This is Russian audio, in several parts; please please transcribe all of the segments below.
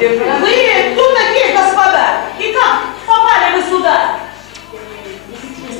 Вы кто такие, господа? И как попали вы сюда?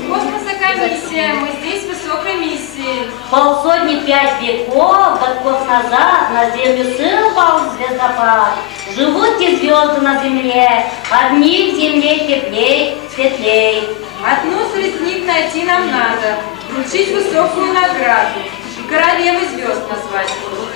Космоса комиссия, мы здесь высокой миссии. Полсотни пять веков, годков назад на землю сыпал звездопад. Живут те звезды на земле, одни в земле теплей, светлей. Одну среди них найти нам надо, вручить высокую награду и королевы звезд назвать.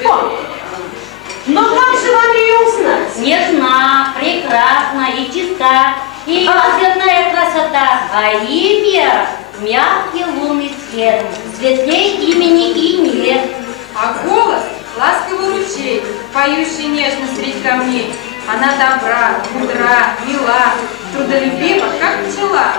О, но как же вам ее узнать? Нежна, прекрасна и чиста, и озерная красота, а имя мягкий лунный свет, светлей имени и нет. А голос — ласковый ручей, поющий нежно средь камней. Она добра, мудра, мила, трудолюбива, как пчела.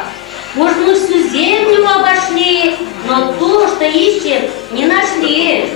Может, мы всю землю обошли, но то, что ищем, не нашли.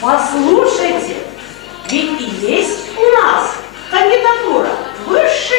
Послушайте, ведь и есть у нас кандидатура, высший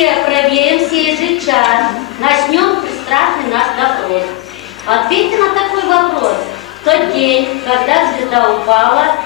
Все проверим сей же час. Начнем страшный наш допрос. Ответьте на такой вопрос. В тот день, когда звезда упала,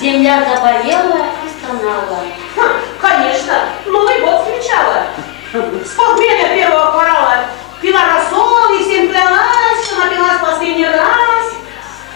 земля заболела и стонала. Ха, конечно, Новый год встречала. С похмелья первого хорала пила рассол и всем клялась, что напилась последний раз.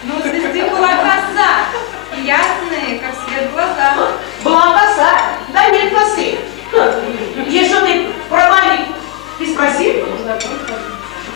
Но у звезды была коса, и ясные, как свет глаза. Была коса, да нет косы.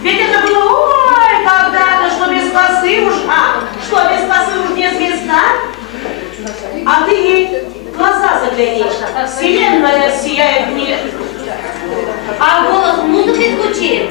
Ведь это было, ой, когда-то, что без косы уж, а, что без косы уж не звезда. А ты ей глаза загляни, вселенная сияет них. А голос музыки звучит.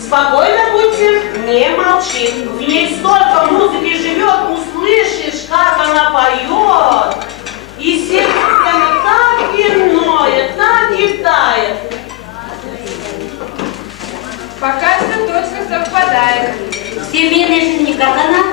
Спокойно будьте, не молчи. В ней столько музыки живет, услышишь, как она поет. Пока все точно совпадает. В семейной жизни как она?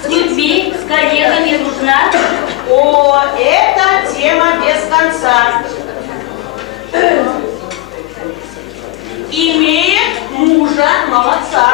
С людьми, с коллегами нужна? О, это тема без конца. Имеет мужа молодца.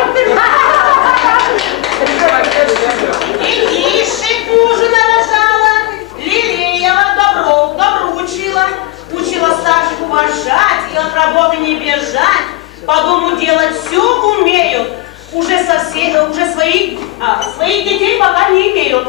Совсем, уже своих, а, своих детей пока не имеют.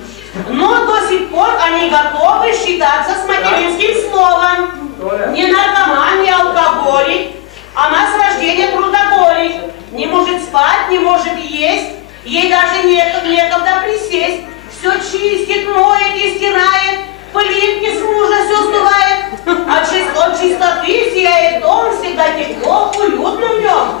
Но до сих пор они готовы считаться с материнским словом. Не наркоман, не алкоголик. Она с рождения трудоголик. Не может спать, не может есть. Ей даже некогда, некогда присесть. Все чистит, моет и стирает. Пылинки с мужа все сдувает. От, чис- от чистоты сияет дом, всегда тепло, уютно в нем.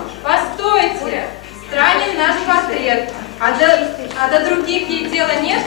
Постойте, странен наш портрет. А до, а до других ей дела нет?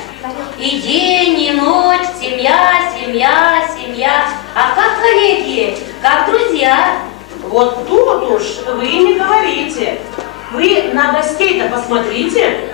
И день, и ночь, семья, семья, семья. А как коллеги, как друзья? Вот тут уж вы не говорите. Вы на гостей-то посмотрите.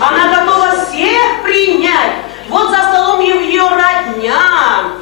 Она готова всех принять. Вот за столом ее родня.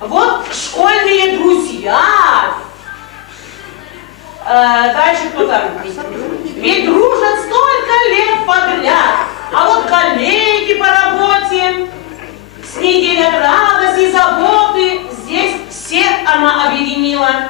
Вот школьные друзья. Э, дальше кто там? Ведь дружат столько лет подряд. А вот коллеги по работе, с ней делят радость и заботы. Здесь всех она объединила.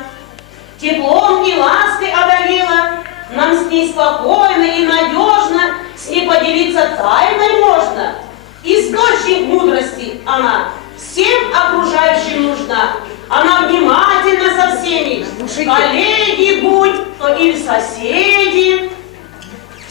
Теплом и лаской одарила. Нам с ней спокойно и надежно, с ней поделиться тайной можно. Источник мудрости она всем окружающим нужна. Она внимательна со всеми. Коллеги будь, то или соседи.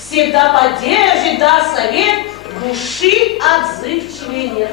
Всегда поддержит, даст совет, души отзывчивее нет.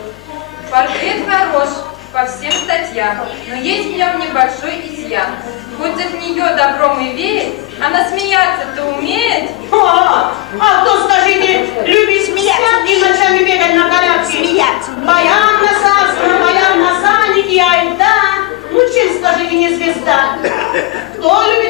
Портрет хорош по всем статьям, но есть в нем небольшой изъян. Хоть от нее добром и веет, она смеяться-то умеет. А, а кто, скажите, любит смеяться и ночами бегать на коляске? Смеяться. Баян на сасна, баян на санике, ай да. Ну чем, скажите, не звезда? Кто любит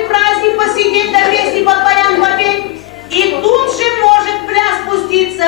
пуститься.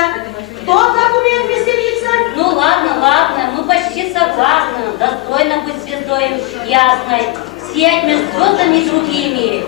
Кто как умеет веселиться? Ну ладно, ладно, мы почти согласны. Достойно быть звездой ясной. Сиять между звездами другими.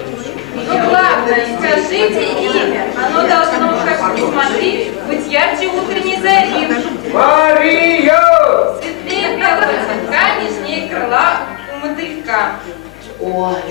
Ну главное, скажите имя. Оно должно, как ни смотри, быть ярче утренней зари. Мария! Светлее белого цветка, нежнее крыла у мотылька. Ой,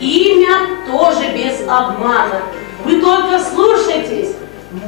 имя тоже без обмана. Вы только слушайтесь.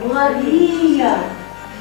Мария.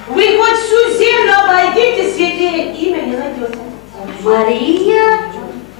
Вы хоть всю землю обойдите, светлее имя не найдете. Мария?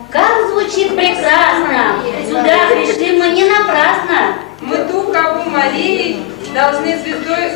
Как звучит прекрасно! Сюда пришли мы не напрасно. Мы ту, кого Марии, должны звездой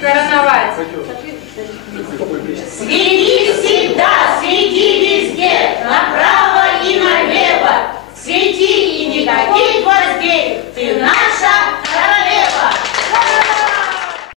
короновать. Свети